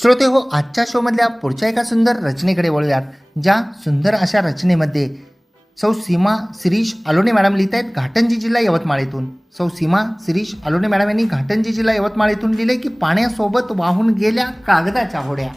श्रोते हो आजच्या शोमधल्या पुढच्या एका सुंदर रचनेकडे वळूयात ज्या सुंदर अशा रचनेमध्ये सौ सीमा शिरीष अलोने मॅडम लिहित आहेत घाटंजी जिल्हा यवतमाळ येथून सौ सीमा शिरीष अलोने मॅडम यांनी घाटंजी जिल्हा यवतमाळ येथून लिहिले की पाण्यासोबत वाहून गेल्या कागदाच्या होड्या.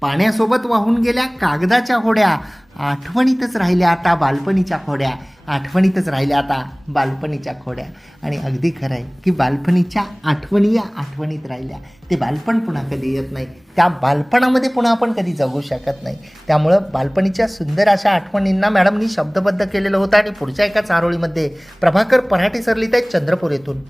पाण्यासोबत वाहून गेल्या कागदाच्या होड्या. आठवणीतच राहिल्या आता बालपणीच्या खोड्या. आठवणीतच राहिल्या आता बालपणीच्या खोड्या. आणि अगदी खरं आहे की बालपणीच्या आठवणी या आठवणीत राहिल्या. ते बालपण पुन्हा कधी येत नाही. त्या बालपणामध्ये पुन्हा आपण कधी जगू शकत नाही. त्यामुळं बालपणीच्या सुंदर अशा आठवणींना मॅडमनी शब्दबद्ध केलेलं होतं आणि पुढच्या एका चारोळीमध्ये प्रभाकर पराठे सर लिहित आहेत चंद्रपूर येथून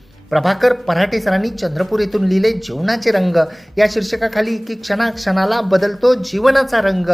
प्रभाकर पराठे सरांनी चंद्रपूर येथून लिहिले जीवनाचे रंग. या शीर्षकाखाली की क्षणाक्षणाला बदलतो जीवनाचा रंग.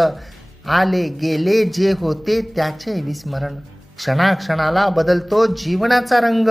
आले गेले जे होते त्याचे विस्मरण. क्षणाक्षणाला बदलतो जीवनाचा रंग.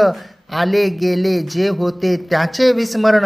आले गेले जे होते त्याचे विस्मरण.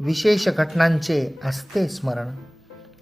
विशेष घटनांचे असते स्मरण.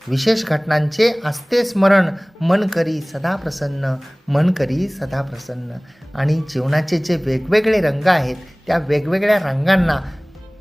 विशेष घटनांचे असते स्मरण. मन करी सदा प्रसन्न. मन करी सदा प्रसन्न. आणि जीवनाचे जे वेगवेगळे रंग आहेत त्या वेगवेगळ्या रंगांना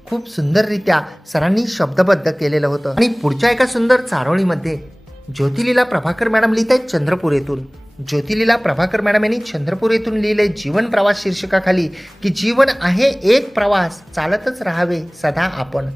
खूप सुंदररित्या सरांनी शब्दबद्ध केलेलं होतं. आणि पुढच्या एका सुंदर चारोळीमध्ये ज्योतिलीला प्रभाकर मॅडम लिहित आहेत चंद्रपूर येथून ज्योतिलीला प्रभाकर मॅडम यांनी चंद्रपूर येथून लिहिले जीवन प्रवास शीर्षकाखाली की जीवन आहे एक प्रवास चालतच राहावे सदा आपण.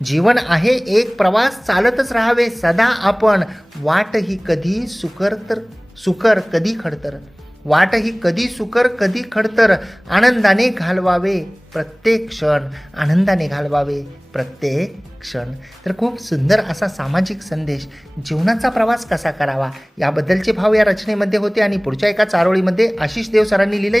जीवन आहे एक प्रवास चालतच राहावे सदा आपण. वाट ही कधी सुकर तर सुकर कधी खडतर? वाट ही कधी सुकर कधी खडतर आनंदाने घालवावे प्रत्येक क्षण. आनंदाने घालवावे प्रत्येक क्षण. तर खूप सुंदर असा सामाजिक संदेश. जीवनाचा प्रवास कसा करावा? याबद्दलचे भाव या रचनेमध्ये होते आणि पुढच्या एका चारोळीमध्ये आशिष देव सरांनी लिहिले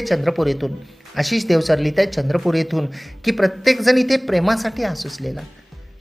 चंद्रपूर येथून. आशिष देव सर लिहित आहे चंद्रपूर येथून. की प्रत्येकजण इथे प्रेमासाठी आसुसलेला.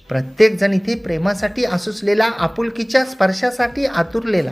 प्रत्येकजण इथे प्रेमासाठी आसुसलेला आपुलकीच्या स्पर्शासाठी आतुरलेला.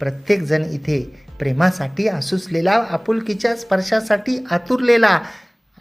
प्रत्येकजण इथे प्रेमासाठी आसुसलेला आपुलकीच्या स्पर्शासाठी आतुरलेला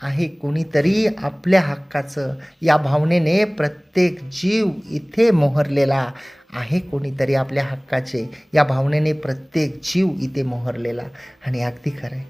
आहे कोणीतरी आपल्या हक्काचं. या भावनेने प्रत्येक जीव इथे मोहरलेला आहे कोणीतरी आपल्या हक्काचे. या भावनेने प्रत्येक जीव इथे मोहरलेला. आणि अगदी खरं आहे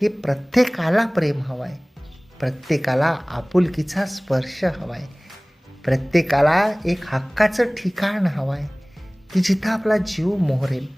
की प्रत्येकाला प्रेम हवं आहे प्रत्येकाला आपुलकीचा स्पर्श हवा आहे प्रत्येकाला एक हक्काचं ठिकाण हवं आहे की जिथं आपला जीव मोहरेल.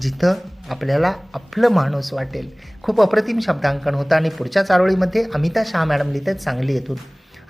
जिथं आपल्याला आपलं माणूस वाटेल. खूप अप्रतिम शब्दांकन होतं आणि पुढच्या चारोळीमध्ये अमिता शहा मॅडम लिहित आहेत सांगली येथून.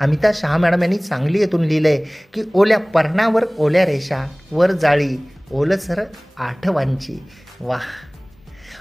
अमिता शहा मॅडम यांनी सांगली येथून लिहिलं आहे की ओल्या पर्णावर ओल्या रेषा वर जाळी ओलसर आठवांची. वाह.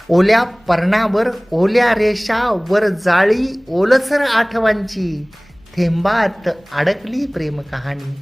ओल्या पर्णावर ओल्या रेषा वर जाळी ओलसर आठवांची. थेंबात अडकली प्रेम कहाणी.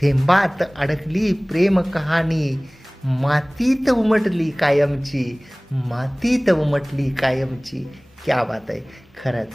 थेंबात अडकली प्रेम कहाणी. मातीत उमटली कायमची मातीत उमटली कायमची. क्या बात आहे. खरंच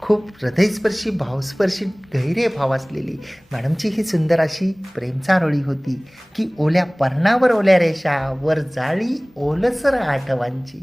खूप हृदयस्पर्शी भावस्पर्शी गहिरे भाव असलेली मॅडमची ही सुंदर अशी प्रेमचारोळी होती की ओल्या पर्णावर ओल्या रेषा वर जाळी ओलसर आठवांची.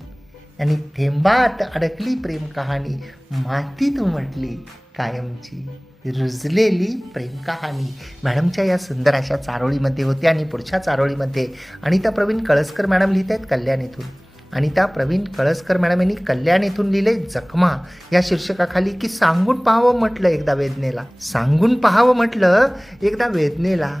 आणि थेंबात अडकली प्रेम कहाणी मातीत उमटली कायमची. रुजलेली प्रेमकहाणी. मॅडमच्या या सुंदर अशा चारोळीमध्ये होते आणि पुढच्या चारोळीमध्ये अनिता प्रवीण कळसकर मॅडम लिहित आहेत कल्याण येथून अनिता प्रवीण कळसकर मॅडम यांनी कल्याण येथून लिहिले जखमा. या शीर्षकाखाली की सांगून पाहावं म्हटलं एकदा वेदनेला. सांगून पाहावं म्हटलं एकदा वेदनेला.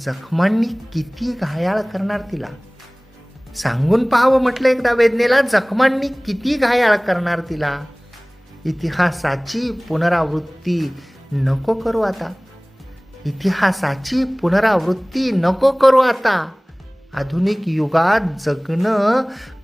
जखमांनी किती घायाळ करणार तिला. सांगून पाहावं म्हटलं एकदा वेदनेला. जखमांनी किती घायाळ करणार तिला. इतिहासाची पुनरावृत्ती. नको करू आता. इतिहासाची पुनरावृत्ती नको करू आता. आधुनिक युगात जगणं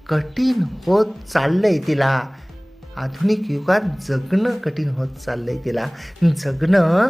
कठीण होत चाललंय तिला. आधुनिक युगात जगणं कठीण होत चाललंय तिला. जगणं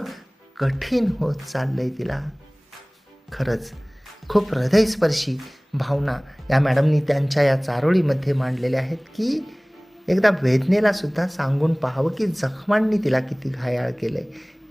कठीण होत चाललंय तिला. खरंच खूप हृदयस्पर्शी भावना या मॅडमनी त्यांच्या या चारोळीमध्ये मांडलेल्या आहेत की एकदा वेदनेला सुद्धा सांगून पाहावं की जखमांनी तिला किती घायाळ केलंय.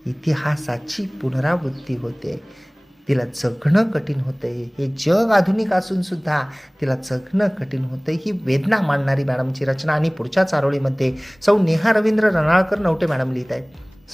इतिहासाची पुनरावृत्ती होते. तिला जगणं कठीण होतंय. हे जग आधुनिक असून सुद्धा तिला जगणं कठीण होतंय. ही वेदना मांडणारी मॅडमची रचना आणि पुढच्या चारोळीमध्ये सौ नेहा रवींद्र रनाळकर नवटे मॅडम लिहित आहेत.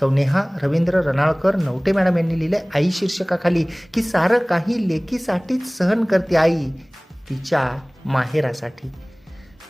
सौ नेहा रवींद्र रनाळकर नवटे मॅडम यांनी लिहिले आई शीर्षकाखाली की सारं काही लेखीसाठीच सहन करते आई तिच्या माहेरासाठी.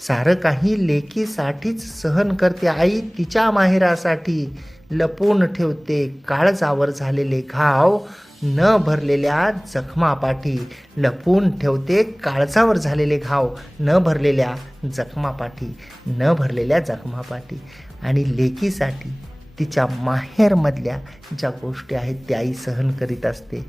सारं काही लेकीसाठीच सहन करते आई तिच्या माहेरासाठी. लपवून ठेवते काळजावर झालेले घाव न भरलेल्या जखमापाठी. लपून ठेवते काळजावर झालेले घाव न भरलेल्या जखमापाठी न भरलेल्या जखमापाठी. आणि लेकीसाठी तिच्या माहेरमधल्या ज्या गोष्टी आहेत त्या आई सहन करीत असते.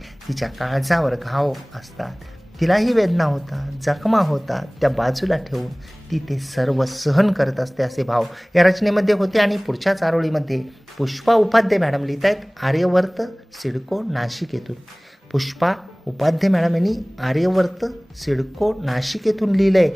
तिच्या काळजावर घाव असतात. तिलाही वेदना होतात जखमा होतात त्या बाजूला ठेवून ती ते सर्व सहन करत असते असे भाव या रचनेमध्ये होते आणि पुढच्या चारोळीमध्ये पुष्पा उपाध्ये मॅडम लिहित आहेत आर्यवर्त सिडको नाशिक येथून पुष्पा उपाध्ये मॅडम यांनी आर्यवर्त सिडको नाशिक येथून लिहिलं आहे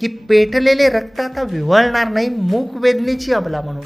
की पेटलेले रक्त आता विवळणार नाही मूक वेदनेची अबला म्हणून.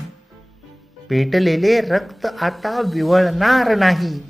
पेटलेले रक्त आता विवळणार नाही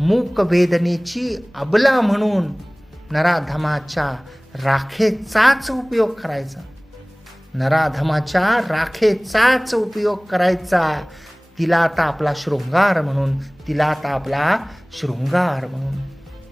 मूक वेदनेची अबला म्हणून. नराधमाच्या राखेचाच उपयोग करायचा. नराधमाच्या राखेचाच उपयोग करायचा. तिला आता आपला शृंगार म्हणून तिला आता आपला शृंगार म्हणून.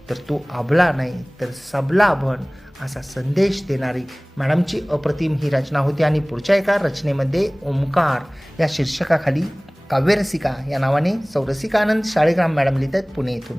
तर तो आबला नाही तर सबला बन असा संदेश देणारी मॅडमची अप्रतिम ही रचना होती. आणि पुढच्या एका रचनेमध्ये ओंकार या शीर्षकाखाली काव्यरसिका या नावाने सौरसिकानंद शाळेग्राम मॅडम लिहित आहेत पुणे येथून.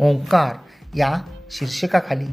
ओंकार या शीर्षकाखाली.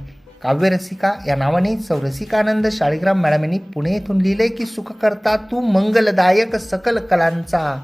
काव्यरसिका या नावाने सौरसिकानंद शाळीग्राम मॅडम यांनी पुणे येथून लिहिले की सुखकर्ता तू मंगलदायक सकल कलांचा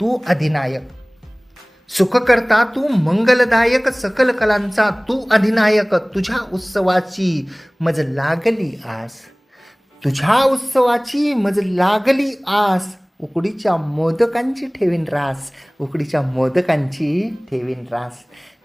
तू अधिनायक. सुखकर्ता तू मंगलदायक सकल कलांचा तू अधिनायक. तुझ्या उत्सवाची मज लागली आस. तुझ्या उत्सवाची मज लागली आस. उकडीच्या मोदकांची ठेवीन रास. उकडीच्या मोदकांची ठेवीन रास.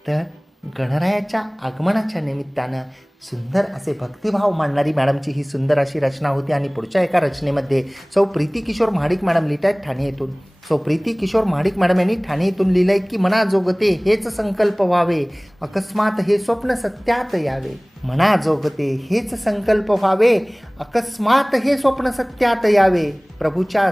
तर गणरायाच्या आगमनाच्या निमित्तानं सुंदर असे भक्तिभाव मांडणारी मॅडमची ही सुंदर अशी रचना होती आणि पुढच्या एका रचनेमध्ये सौ प्रीती किशोर महाडिक मॅडम लिहित आहेत ठाणे येथून सौ प्रीती किशोर महाडिक मॅडम यांनी ठाणे येथून लिहिलंय की मना जोगते हेच संकल्प व्हावे अकस्मात हे स्वप्न सत्यात यावे. मना जोगते हेच संकल्प व्हावे अकस्मात हे स्वप्न सत्यात यावे. प्रभूच्या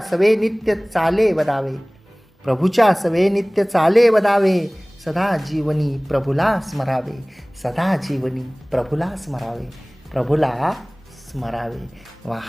सवे नित्य चाले वदावे. प्रभूच्या सवे नित्य चाले वदावे. सदा जीवनी प्रभुला स्मरावे सदा जीवनी प्रभुला स्मरावे प्रभुला स्मरावे. वा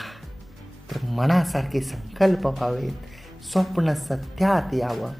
तर मनासारखे संकल्प व्हावेत स्वप्न सत्यात यावं.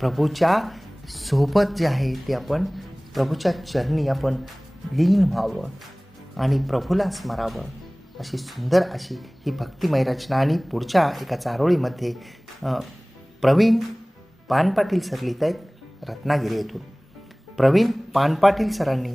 प्रभूच्या सोबत जे आहे ते आपण प्रभूच्या चरणी आपण लीन व्हावं आणि प्रभूला स्मरावं. अशी सुंदर अशी ही भक्तिमय रचना आणि पुढच्या एका चारोळीमध्ये प्रवीण पानपाटील सर लिहित आहेत रत्नागिरी येथून. प्रवीण पानपाटील सरांनी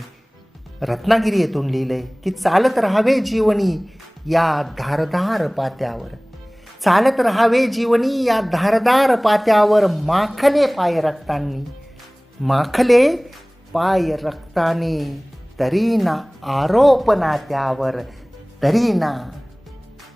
रत्नागिरी येथून लिहिलंय की चालत राहावे जीवनी या धारदार पात्यावर. चालत राहावे जीवनी या धारदार पात्यावर माखले पाय रक्तांनी. माखले पाय रक्ताने तरी ना आरोप नात्यावर तरी ना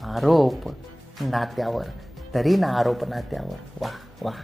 आरोप नात्यावर तरी ना आरोप नात्यावर. वाह वाह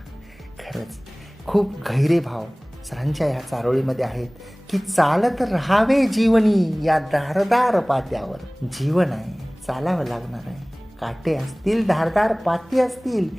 खरंच. खूप गहिरे भाव सरांच्या ह्या चारोळीमध्ये आहेत की चालत राहावे जीवनी या धारदार पात्यावर. जीवन आहे चालावं लागणार आहे. काटे असतील धारदार पाती असतील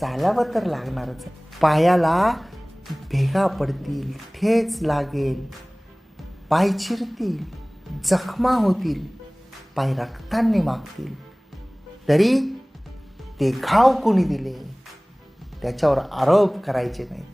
चालावं तर लागणारच पायाला भेगा पडतील ठेच लागेल पाय चिरतील जखमा होतील पाय रक्तांनी मागतील. तरी ते घाव कोणी दिले? त्याच्यावर आरोप करायचे नाहीत.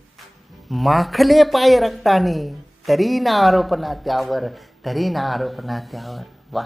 माखले पाय रक्ताने तरी ना आरोपना त्यावर तरी ना आरोपना त्यावर. वा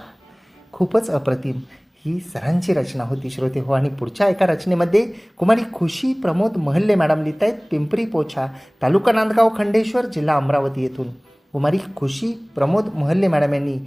खूपच अप्रतिम. ही सरांची रचना होती श्रोते हो. आणि पुढच्या एका रचनेमध्ये कुमारी खुशी प्रमोद महल्ले मॅडम लिहित आहेत पिंपरी पोछा तालुका नांदगाव खंडेश्वर जिल्हा अमरावती येथून. कुमारी खुशी प्रमोद महल्ले मॅडम यांनी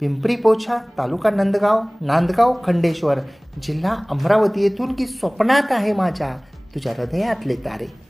पिंपरी पोछा तालुका नंदगाव नांदगाव खंडेश्वर जिल्हा अमरावती येथून की स्वप्नात आहे माझ्या तुझ्या हृदयातले तारे.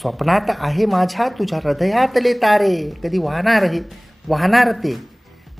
स्वप्नात आहे माझ्या तुझ्या हृदयातले तारे. कधी वाहणार आहे? वाहणार ते.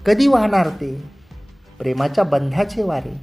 कधी वाहणार ते? प्रेमाच्या बंधाचे वारे.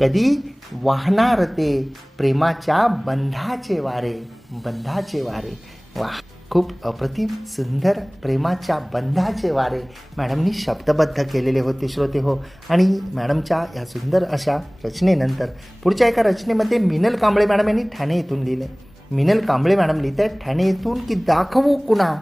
कधी वाहणार ते? प्रेमाच्या बंधाचे वारे. बंधाचे वारे. वाह! खूप अप्रतिम सुंदर प्रेमाच्या बंधाचे वारे. मॅडमनी शब्दबद्ध केलेले होते श्रोते हो. आणि मॅडमच्या या सुंदर अशा रचनेनंतर पुढच्या एका रचनेमध्ये मिनल कांबळे मॅडम यांनी ठाणे येथून लिहिले. मिनल कांबळे मॅडम लिहित आहेत ठाणे येथून की दाखवू कुणा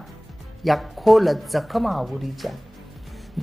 या खोल जखमा उरीच्या?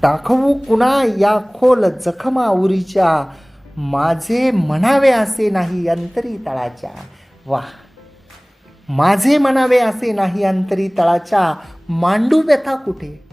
दाखवू कुणा या खोल जखमा उरीच्या? माझे म्हणावे असे नाही अंतरी तळाच्या. वा माझे म्हणावे असे नाही अंतरी तळाच्या. मांडू व्यथा कुठे?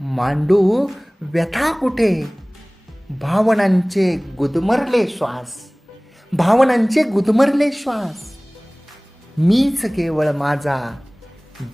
मांडू व्यथा कुठे? भावनांचे गुदमरले श्वास. भावनांचे गुदमरले श्वास. मीच केवळ माझा.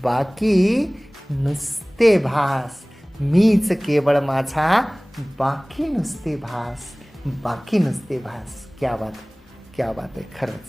बाकी नुसते भास. मीच केवळ माझा. बाकी नुसते भास. बाकी नुसते भास. क्या बात क्या बात आहे खरंच.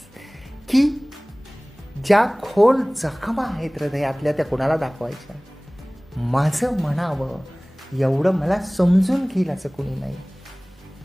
की ज्या खोल जखमा आहेत हृदयातल्या त्या कोणाला दाखवायच्या? माझं म्हणावं एवढं मला समजून घेईल असं कोणी नाही.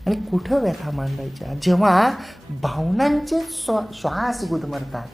आणि कुठं व्यथा मांडायच्या? जेव्हा भावनांचे स्व श्वास गुदमरतात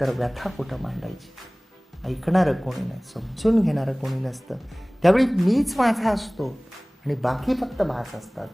तर व्यथा कुठं मांडायची? ऐकणारं कोणी नाही समजून घेणारं कोणी नसतं. त्यावेळी मीच माझा असतो आणि बाकी फक्त भास असतात.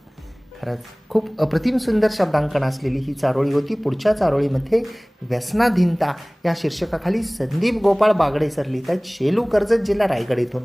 खरंच खूप अप्रतिम सुंदर शब्दांकन असलेली ही चारोळी होती. पुढच्या चारोळीमध्ये व्यसनाधीनता या शीर्षकाखाली संदीप गोपाळ बागडे सर लिहित आहेत शेलू कर्जत जिल्हा रायगड येथून.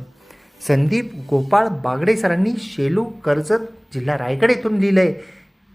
संदीप गोपाळ बागडे सरांनी शेलू कर्जत जिल्हा रायगड येथून लिहिलंय.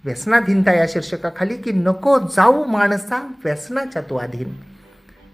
व्यसनाधीनता या शीर्षकाखाली की नको जाऊ माणसा व्यसनाच्या तो अधीन.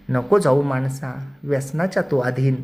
नको जाऊ माणसा व्यसनाच्या तो अधीन.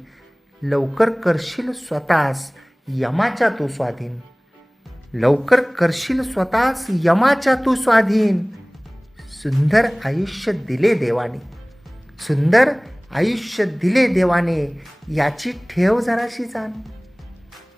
लवकर करशील स्वतःस यमाच्या तू स्वाधीन. लवकर करशील स्वतःस यमाच्या तू स्वाधीन. सुंदर आयुष्य दिले देवाने. सुंदर आयुष्य दिले देवाने याची ठेव जराशी जाण.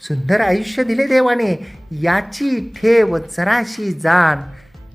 सुंदर आयुष्य दिले देवाने याची ठेव जराशी जाण.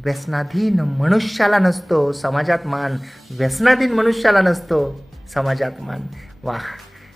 व्यसनाधीन मनुष्याला नसतो समाजात मान. व्यसनाधीन मनुष्याला नसतो समाजात मान. वा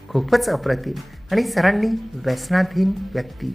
खूपच अप्रतिम. आणि सरांनी व्यसनाधीन व्यक्ती.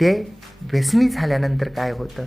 ते व्यसनी झाल्यानंतर काय होतं?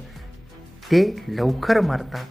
ते लवकर मरतात.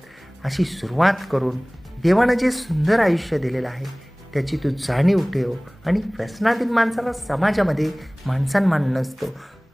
अशी सुरुवात करून देवानं जे सुंदर आयुष्य दिलेलं आहे त्याची तू जाणीव ठेव. आणि व्यसनाधीन माणसाला समाजामध्ये माणसांमान नसतो.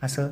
असं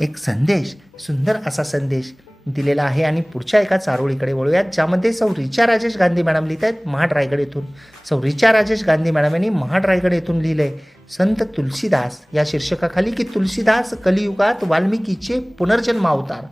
एक संदेश सुंदर असा संदेश दिलेला आहे. आणि पुढच्या एका चारोळीकडे वळूयात ज्यामध्ये सौ रिचा राजेश गांधी मॅडम लिहित आहेत महाड रायगड येथून. सौ रिचा राजेश गांधी मॅडम यांनी महाड रायगड येथून लिहिलंय संत तुलसीदास या शीर्षकाखाली की तुलसीदास कलियुगात वाल्मिकीचे पुनर्जन्म अवतार.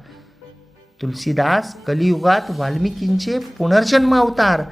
तुलसीदास कलियुगात वाल्मिकींचे पुनर्जन्म अवतार.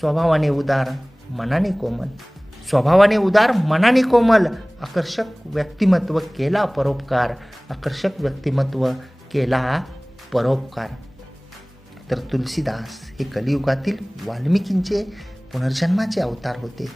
स्वभावाने उदार मनाने कोमल. स्वभावाने उदार मनाने कोमल. आकर्षक व्यक्तिमत्व केला परोपकार. आकर्षक व्यक्तिमत्व केला परोपकार. तर तुलसीदास हे कलियुगातील वाल्मिकींचे पुनर्जन्माचे अवतार होते.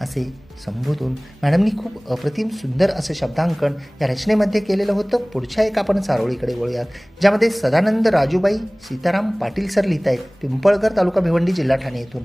असे संबोधून मॅडमनी खूप अप्रतिम सुंदर असं शब्दांकन या रचनेमध्ये केलेलं होतं. पुढच्या एक आपण चारोळीकडे वळूयात ज्यामध्ये सदानंद राजूबाई सीताराम पाटील सर लिहित आहेत पिंपळघर तालुका भिवंडी जिल्हा ठाणे येथून.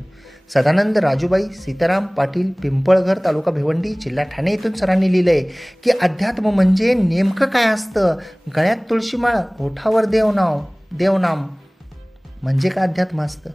सदानंद राजूबाई सीताराम पाटील पिंपळघर तालुका भिवंडी जिल्हा ठाणे येथून सरांनी लिहिलं आहे की अध्यात्म म्हणजे नेमकं काय असतं? गळ्यात तुळशीमाळ ओठावर देवनाव देवनाम. म्हणजे काय अध्यात्म असतं?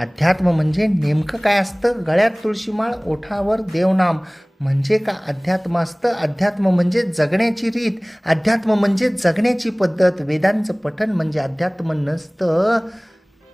अध्यात्म म्हणजे नेमकं काय असतं? गळ्यात तुळशीमाळ ओठावर देवनाम. म्हणजे का अध्यात्म असतं? अध्यात्म म्हणजे जगण्याची रीत. अध्यात्म म्हणजे जगण्याची पद्धत. वेदांचं पठण म्हणजे अध्यात्म नसतं.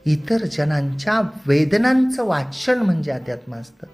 इतर जणांच्या वेदनांचं वाचन म्हणजे अध्यात्म असतं.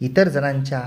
इतर जणांच्या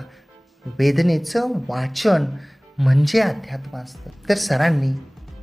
वेदनेचं वाचन म्हणजे अध्यात्म असतं. तर सरांनी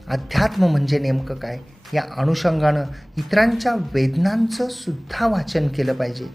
अध्यात्म म्हणजे नेमकं काय? या अनुषंगानं इतरांच्या वेदनांचं सुद्धा वाचन केलं पाहिजे.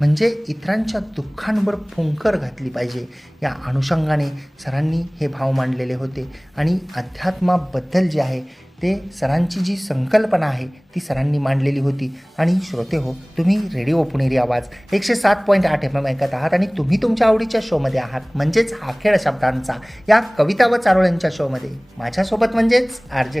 म्हणजे इतरांच्या दुःखांवर फुंकर घातली पाहिजे. या अनुषंगाने सरांनी हे भाव मांडलेले होते. आणि अध्यात्माबद्दल जे आहे ते सरांची जी संकल्पना आहे ती सरांनी मांडलेली होती. आणि श्रोते हो तुम्ही रेडिओ पुणेरी आवाज एकशे सात पॉईंट आठ एम एम ऐकत आहात आणि तुम्ही तुमच्या आवडीच्या शोमध्ये आहात. म्हणजेच हा खेळ शब्दांचा या कविता व चारोळ्यांच्या शोमध्ये. माझ्यासोबत म्हणजेच आर जे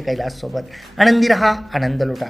कैलाससोबत. आनंदी रहा आनंद लुटा.